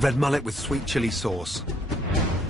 red mullet with sweet chili sauce.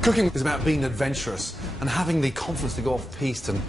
Cooking is about being adventurous and having the confidence to go off piste and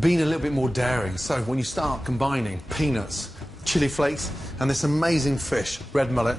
being a little bit more daring. So when you start combining peanuts, chili flakes, and this amazing fish, red mullet,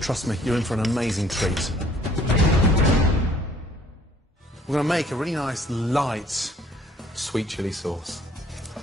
trust me, you're in for an amazing treat. We're going to make a really nice light sweet chili sauce.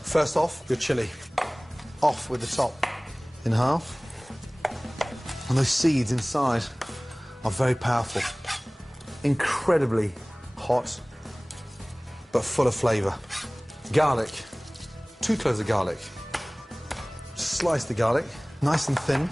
First off, your chili. Off with the top in half. And those seeds inside are very powerful. Incredibly hot, but full of flavour. Garlic. Two cloves of garlic. Slice the garlic, nice and thin,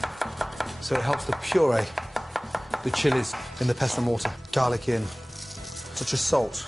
so it helps to puree the chilies in the pestle mortar. Garlic in, touch of salt,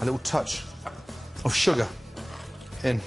a little touch of sugar in,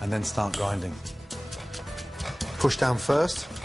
and then start grinding. Push down first.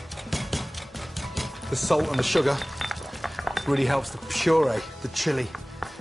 The salt and the sugar really helps the puree the chili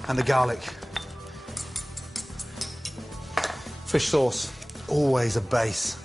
and the garlic. Fish sauce, always a base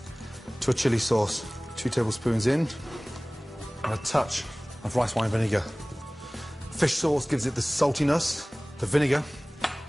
to a chili sauce. Two tablespoons in, and a touch of rice wine vinegar. Fish sauce gives it the saltiness. The vinegar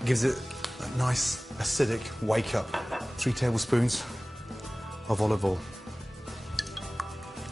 gives it a nice acidic wake up. Three tablespoons of olive oil.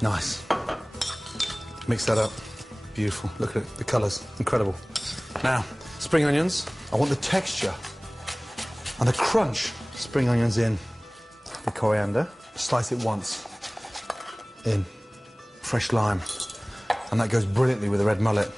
Nice. Mix that up. Beautiful. Look at it, the colours, incredible. Now, spring onions. I want the texture and the crunch. Spring onions in, the coriander. Slice it once. In. Fresh lime. And that goes brilliantly with the red mullet.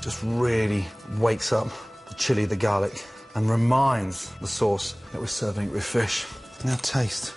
Just really wakes up the chili, the garlic, and reminds the sauce that we're serving it with fish. Now taste.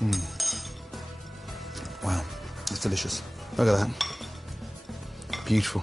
Mm. Delicious. Look at that. Beautiful.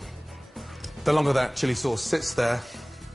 The longer that chili sauce sits there,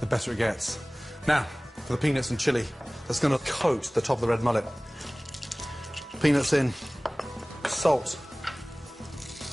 the better it gets. Now, for the peanuts and chili, that's going to coat the top of the red mullet. Peanuts in, salt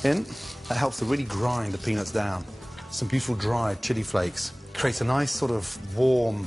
in. That helps to really grind the peanuts down. Some beautiful dried chili flakes. Creates a nice sort of warm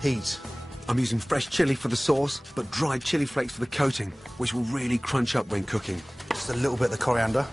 heat. I'm using fresh chili for the sauce, but dried chili flakes for the coating, which will really crunch up when cooking. Just a little bit of the coriander.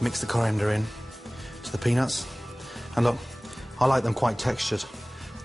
Mix the coriander in to the peanuts. And look, I like them quite textured.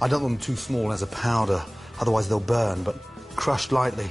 I don't want them too small as a powder, otherwise they'll burn, but crushed lightly.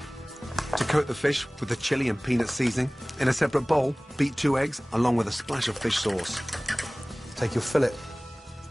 To coat the fish with the chili and peanut seasoning, in a separate bowl, beat two eggs along with a splash of fish sauce. Take your fillet,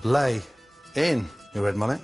lay in your red mullet,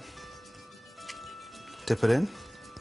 dip it in,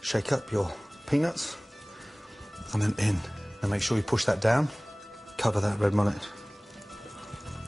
shake up your peanuts, and then in. And make sure you push that down, cover that red mullet.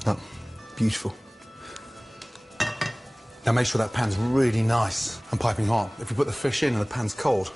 Oh, beautiful. Now make sure that pan's really nice and piping hot. If you put the fish in and the pan's cold,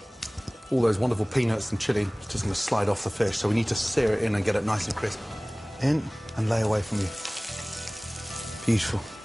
all those wonderful peanuts and chili is just going to slide off the fish. So we need to sear it in and get it nice and crisp. In and lay away from you. Beautiful.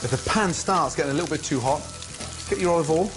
If the pan starts getting a little bit too hot, get your olive oil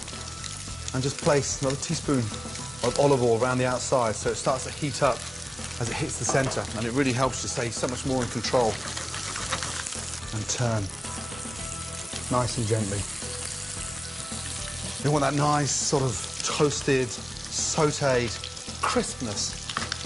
and just place another teaspoon of olive oil around the outside so it starts to heat up as it hits the centre and it really helps to stay so much more in control. And turn nice and gently. You want that nice sort of toasted, sautéed crispness,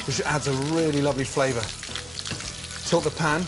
which adds a really lovely flavour. Tilt the pan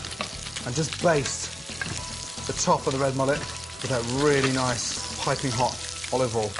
and just baste top of the red mullet with that really nice piping hot olive oil.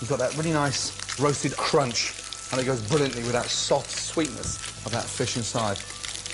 You've got that really nice roasted crunch and it goes brilliantly with that soft sweetness of that fish inside.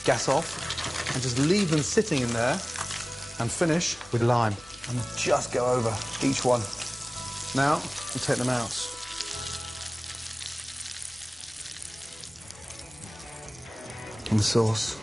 Gas off and just leave them sitting in there and finish with lime and just go over each one. Now, we take them out. And the sauce,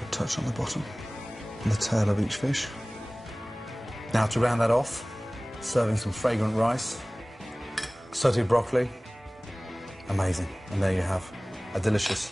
a touch on the bottom, and the tail of each fish. Now to round that off, serving some fragrant rice, sauteed broccoli, amazing. And there you have a delicious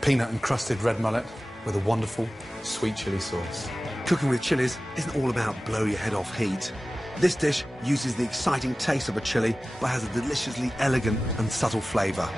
peanut encrusted red mullet with a wonderful sweet chili sauce. Cooking with chilies isn't all about blow your head off heat. This dish uses the exciting taste of a chili, but has a deliciously elegant and subtle flavour.